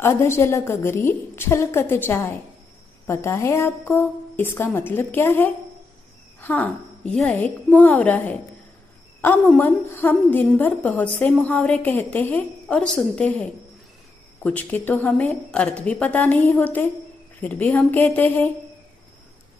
अधजल गगरी छलकत जाए। पता है आपको इसका मतलब क्या है? हाँ यह एक मुहावरा है। अमूमन हम दिन भर बहुत से मुहावरे कहते हैं और सुनते हैं। कुछ के तो हमें अर्थ भी पता नहीं होते, फिर भी हम कहते हैं।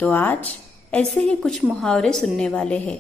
तो आज ऐसे ही कुछ मुहावरे सुनने वाले हैं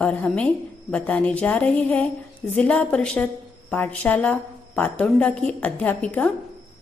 और हमें बताने जा रही है जिला परिषद पाठशाला पातोंडा की अध्यापिका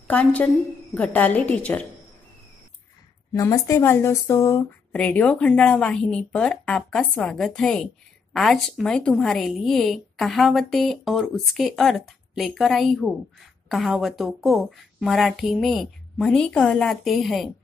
कांचन घटाले टीचर. नमस्ते बाल दोस्तों रेडियो खंडाला वाहिनी पर आपका स्वागत है. आज मैं तुम्हारे लिए कहावतें और उसके अर्थ लेकर आई हूँ. कहावतों को मराठी में मनी कहलाते हैं.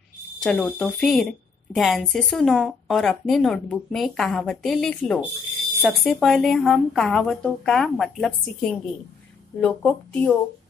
चलो तो फिर ध्यान से सुनो और अपने नोटबुक में कहावतें लिख लो. सबसे पहले हम कहावतों का मतलब सीखेंगे. लोकोक्तियों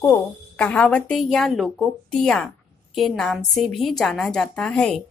को कहावतें या लोकोक्तियाँ के नाम से भी जाना जाता है।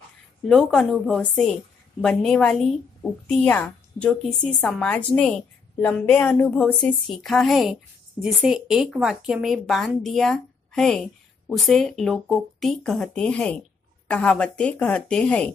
लोक अनुभव से बनने वाली उक्तियाँ जो किसी समाज ने लंबे अनुभव से सीखा है, जिसे एक वाक्य में बाँध दिया है, उसे लोकोक्ति कहते हैं, कहावतें कहते हैं।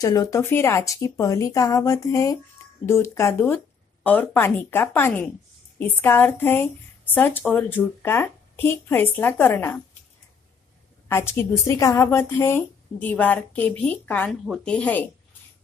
चलो तो फिर आज की पहली कहावत है, दूध का दूध और पानी का पानी। इसका अर्थ है, सच और झूठ का ठीक फैसला करना। आज की दूसरी कहावत है, दीवार के भी कान होते हैं।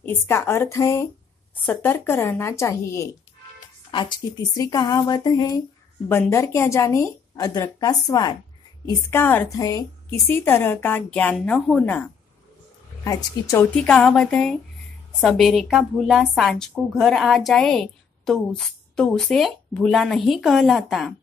इसका अर्थ है, सतर्क रहना चाहिए। आज की तीसरी कहावत है, बंदर क्या जाने अदरक का स्वाद। इसका अर्थ है, किसी तरह का ज्ञान न होना। आज की चौथी कहावत है, सवेरे का भूला साँझ को घर आ जाए तो उस तो उसे भूला नहीं कहलाता।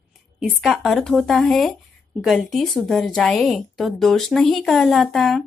इसका अर्थ होता है, गलती सुधर जाए तो दोष नहीं कहलाता।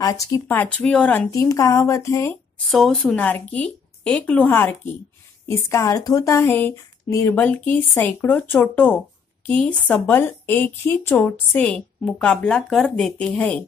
आज की पांचवी और अंतिम कहावत है, सौ सुनार की, एक लोहार की। इसका अर्थ होता है, निर्बल की सैकड़ों चोटों की सबल एक ही चोट से मुकाबला कर देते हैं।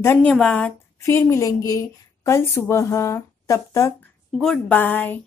धन्यवाद, फिर मिलेंगे कल सुबह। तब तक गुड बाय।